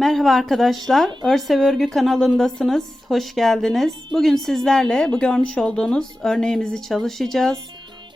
Merhaba arkadaşlar, Örsev Örgü kanalındasınız. Hoş geldiniz. Bugün sizlerle bu görmüş olduğunuz örneğimizi çalışacağız.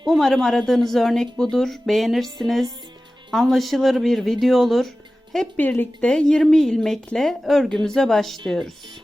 Umarım aradığınız örnek budur. Beğenirsiniz. Anlaşılır bir video olur. Hep birlikte 20 ilmekle örgümüze başlıyoruz.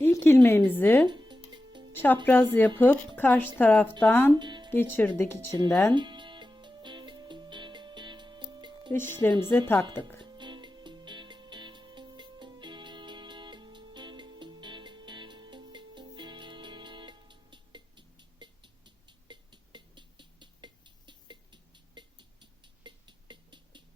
İlk ilmeğimizi çapraz yapıp karşı taraftan geçirdik içinden. Ve şişlerimize taktık.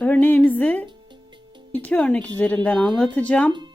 Örneğimizi iki örnek üzerinden anlatacağım.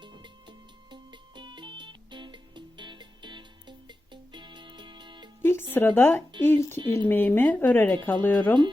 Sırada ilk ilmeğimi örerek alıyorum.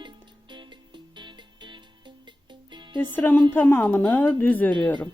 Ve sıramın tamamını düz örüyorum.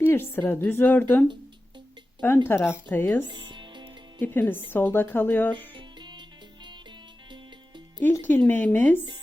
Bir sıra düz ördüm. Ön taraftayız. İpimiz solda kalıyor. İlk ilmeğimiz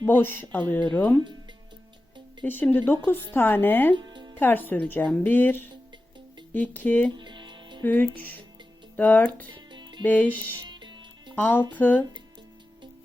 boş alıyorum. Ve şimdi 9 tane ters öreceğim. 1 2 3 4 5 6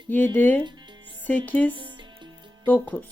7 8 9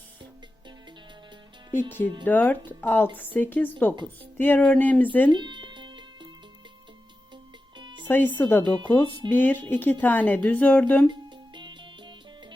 2 4 6 8 9 diğer örneğimizin sayısı da 9 1 2 tane düz ördüm.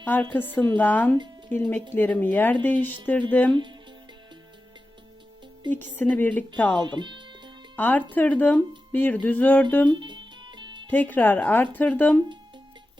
Arkasından ilmeklerimi yer değiştirdim ikisini birlikte aldım. Artırdım, bir düz ördüm. Tekrar artırdım.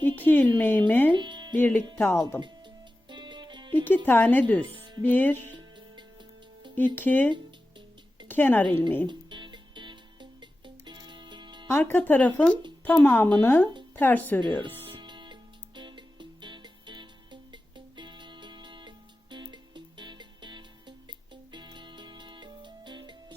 iki ilmeğimi birlikte aldım. İki tane düz. Bir, iki, kenar ilmeğim. Arka tarafın tamamını ters örüyoruz.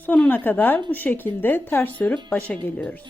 Sonuna kadar bu şekilde ters örüp başa geliyoruz.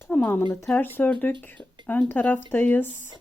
Tamamını ters ördük. Ön taraftayız.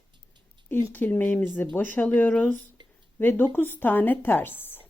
İlk ilmeğimizi boşalıyoruz ve 9 tane ters.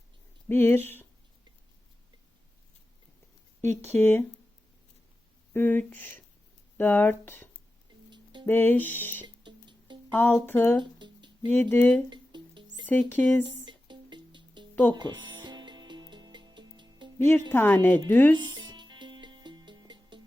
1 2 3 4 5 6 7 8 9 bir tane düz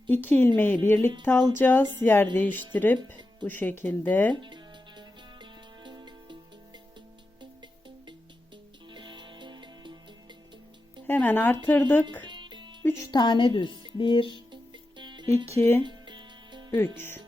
iki ilmeği birlikte alacağız. Yer değiştirip bu şekilde. Hemen artırdık. 3 tane düz. 1 2 3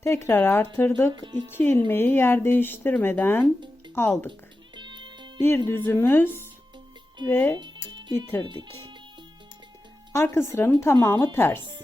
tekrar artırdık. 2 ilmeği yer değiştirmeden aldık. Bir düzümüz ve bitirdik. Arka sıranın tamamı ters.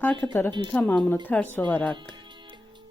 Arka tarafın tamamını ters olarak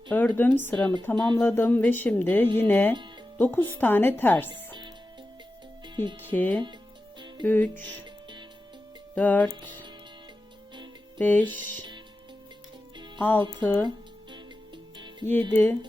ördüm. Sıramı tamamladım ve şimdi yine 9 tane ters. 2 3 4 5 6 7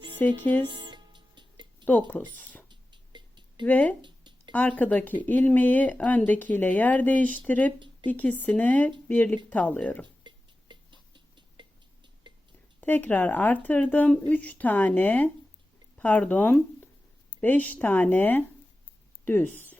8 9 ve arkadaki ilmeği öndekiyle yer değiştirip ikisini birlikte alıyorum. Tekrar artırdım. 3 tane pardon 5 tane düz.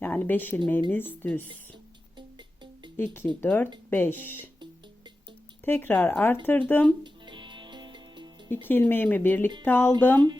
Yani 5 ilmeğimiz düz. 2 4 5 Tekrar artırdım. 2 ilmeğimi birlikte aldım.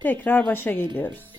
Tekrar başa geliyoruz.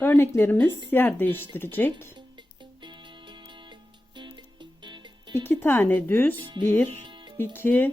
Örneklerimiz yer değiştirecek. 2 tane düz, 1, 2,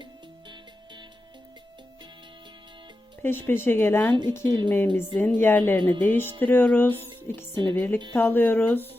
peş peşe gelen iki ilmeğimizin yerlerini değiştiriyoruz. İkisini birlikte alıyoruz.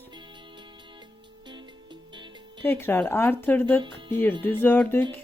Tekrar artırdık. Bir düz ördük.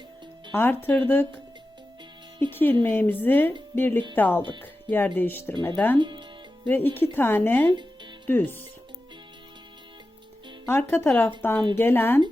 Artırdık. İki ilmeğimizi birlikte aldık. Yer değiştirmeden. Ve iki tane düz. Arka taraftan gelen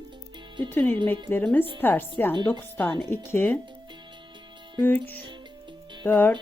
bütün ilmeklerimiz ters. Yani 9 tane 2 3 4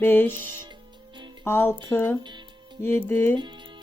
5 6 7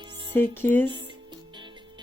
8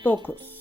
9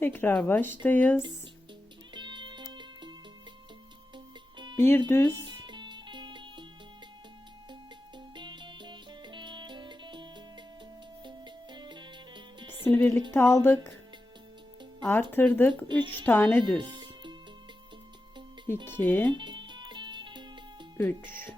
Tekrar baştayız. Bir düz İkisini birlikte aldık. Artırdık. 3 tane düz. 2 3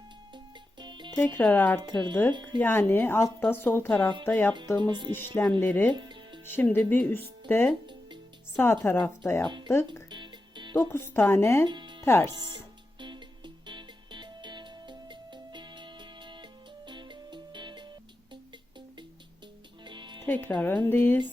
Tekrar artırdık. Yani altta sol tarafta yaptığımız işlemleri şimdi bir üstte sağ tarafta yaptık. 9 tane ters. Tekrar öndeyiz.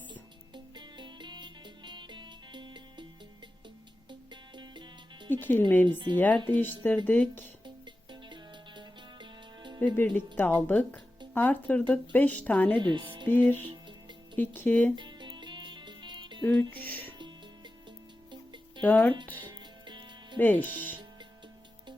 İki ilmeğimizi yer değiştirdik. Ve birlikte aldık. Artırdık. 5 tane düz. 1 2 3 4 5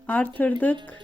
artırdık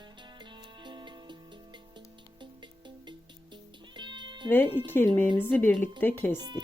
ve iki ilmeğimizi birlikte kestik.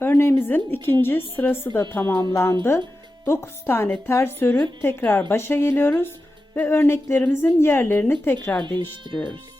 Örneğimizin ikinci sırası da tamamlandı. 9 tane ters örüp tekrar başa geliyoruz ve örneklerimizin yerlerini tekrar değiştiriyoruz.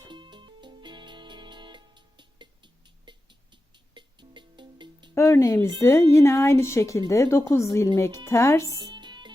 Örneğimizi yine aynı şekilde 9 ilmek ters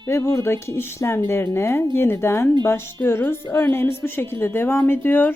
ve buradaki işlemlerine yeniden başlıyoruz. Örneğimiz bu şekilde devam ediyor.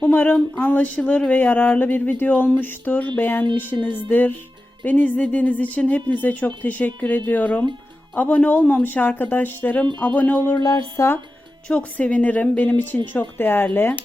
Umarım anlaşılır ve yararlı bir video olmuştur. Beğenmişsinizdir. Beni izlediğiniz için hepinize çok teşekkür ediyorum. Abone olmamış arkadaşlarım abone olurlarsa çok sevinirim. Benim için çok değerli.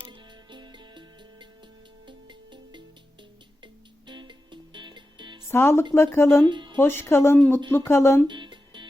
Sağlıkla kalın, hoş kalın, mutlu kalın.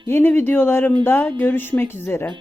Yeni videolarımda görüşmek üzere.